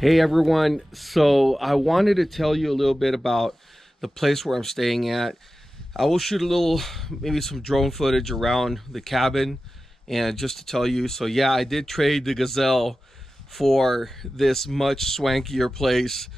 Hey everyone, so I wanted to tell you a little bit about the place where I'm staying at. I will shoot a little, maybe some drone footage around the cabin and just to tell you, so yeah, I did trade the Gazelle for this much swankier place.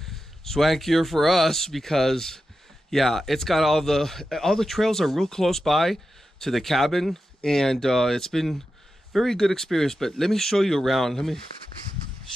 Swankier for us because yeah, it's got all the, all the trails are real close by to the cabin and uh, it's been very good experience, but let me show you around. Let me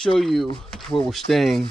show you where we're staying.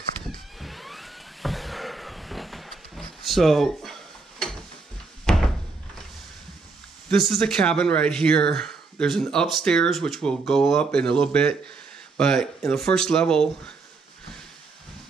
So this is a cabin right here. There's an upstairs, which will go up in a little bit. But in the first level,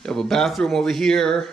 you have a bathroom over here.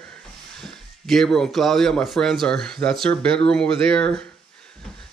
Gabriel and Claudia, my friends, are that's their bedroom over there.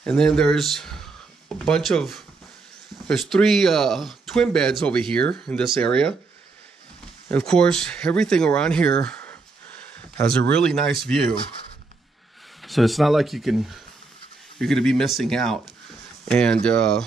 And then there's a bunch of there's three uh, twin beds over here in this area. And of course, everything around here has a really nice view. So it's not like you can, you're gonna be missing out. And, uh,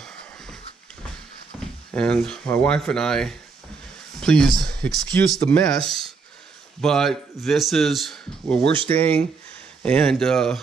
and my wife and I, please excuse the mess, but this is where we're staying. And uh,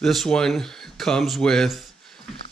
this one comes with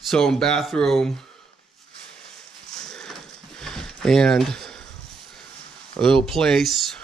some bathroom and a little place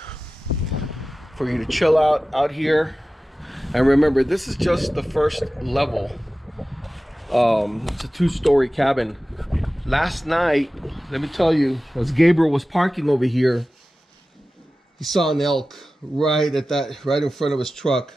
for you to chill out out here. And remember, this is just the first level. Um, it's a two-story cabin. Last night, let me tell you, as Gabriel was parking over here, he saw an elk right at that, right in front of his truck,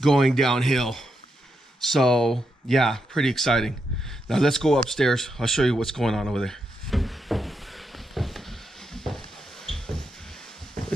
going downhill. So yeah, pretty exciting. Now let's go upstairs. I'll show you what's going on over there.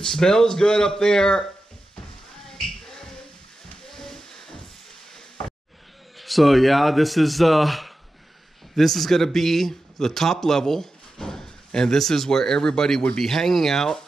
It smells good up there. So yeah, this is uh this is gonna be the top level, and this is where everybody would be hanging out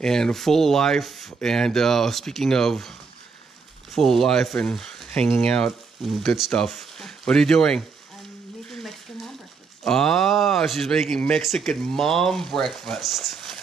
and full life. And uh, speaking of full life and hanging out and good stuff, what are you doing? I'm making Mexican mom breakfast. Ah, she's making Mexican mom breakfast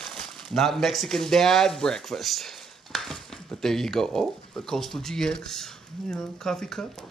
not Mexican dad breakfast. But there you go. Oh, the Coastal GX, you know, coffee cup.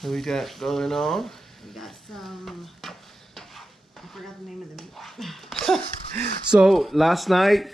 What we got going on? We got some. I forgot the name of the meat. so last night,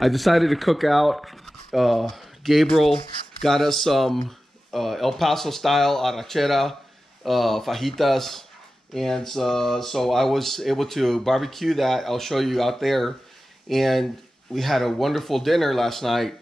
I decided to cook out. Uh, Gabriel got us some uh, El Paso style arrachera uh, fajitas, and uh, so I was able to barbecue that. I'll show you out there and we had a wonderful dinner last night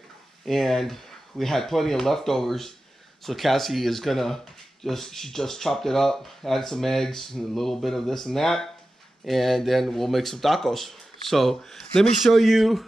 and we had plenty of leftovers. So cassie is gonna just she just chopped it up added some eggs and a little bit of this and that and then we'll make some tacos. So let me show you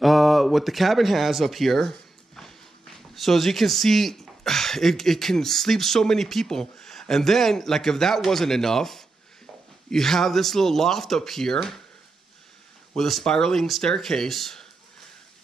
uh, what the cabin has up here. So as you can see it, it can sleep so many people. And then like if that wasn't enough you have this little loft up here with a spiraling staircase,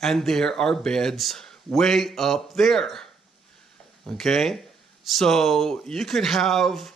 and there are beds way up there. Okay? So you could have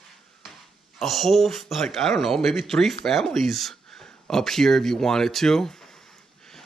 a whole, like, I don't know, maybe three families up here if you wanted to.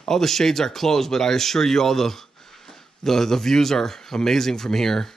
All the shades are closed, but I assure you all the the, the views are amazing from here.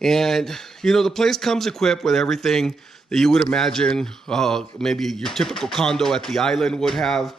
And you know, the place comes equipped with everything that you would imagine uh, maybe your typical condo at the island would have.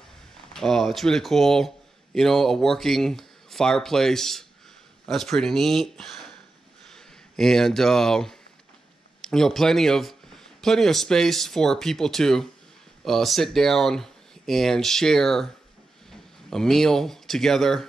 Uh, it's really cool. You know, a working fireplace. That's pretty neat. And uh, you know, plenty of plenty of space for people to uh, sit down and share a meal together,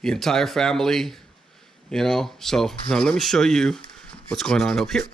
the entire family. You know, so now let me show you what's going on up here.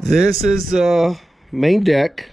This is the uh, main deck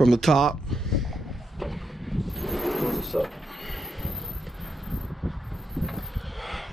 from the top.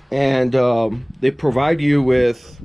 And um, they provide you with,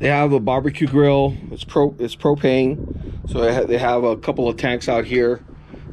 they have a barbecue grill. It's pro, it's propane. So they have, a couple of tanks out here.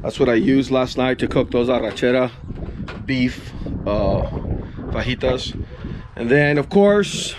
That's what I used last night to cook those arrachera beef uh, fajitas. And then of course,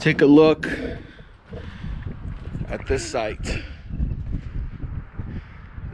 take a look at this site.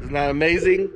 Isn't that amazing?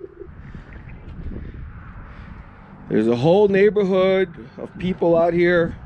There's a whole neighborhood of people out here.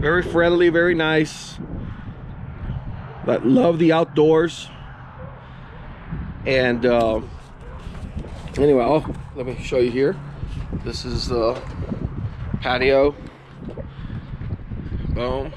Very friendly, very nice. That love the outdoors. And uh, anyway, oh, let me show you here. This is the patio. Boom.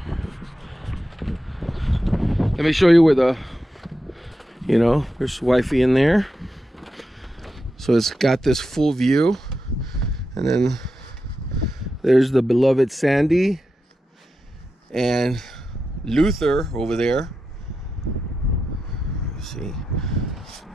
Let me show you where the, you know, there's wifey in there. So it's got this full view. And then there's the beloved Sandy and Luther over there. Let's see.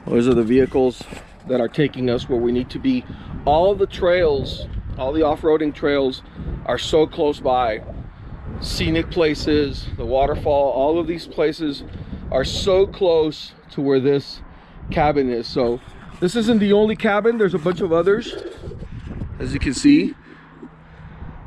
Those are the vehicles that are taking us where we need to be. All the trails, all the off-roading trails are so close by. Scenic places, the waterfall, all of these places are so close to where this cabin is. So this isn't the only cabin, there's a bunch of others. As you can see,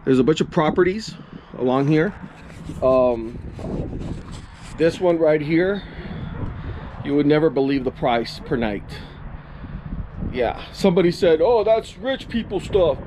there's a bunch of properties along here. Um, this one right here, you would never believe the price per night. Yeah, somebody said, oh, that's rich people stuff.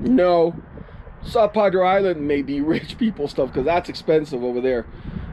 No, South Padre Island may be rich people stuff because that's expensive over there.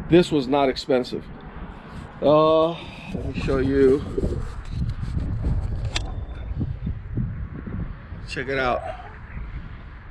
This was not expensive. Uh, let me show you. Check it out.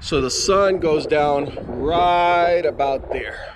So the sun goes down right about there.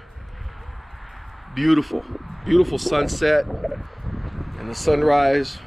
Beautiful, beautiful sunset and the sunrise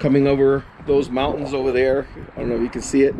coming over those mountains over there. I don't know if you can see it.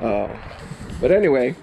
Uh, but anyway,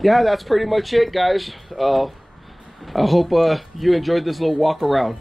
yeah, that's pretty much it, guys. Uh, I hope uh, you enjoyed this little walk around.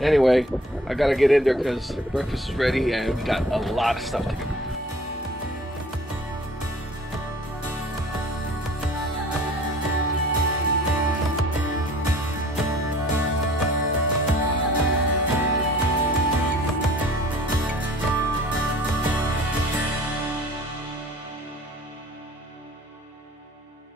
Anyway, I gotta get in there because breakfast is ready and we got a lot of stuff to do.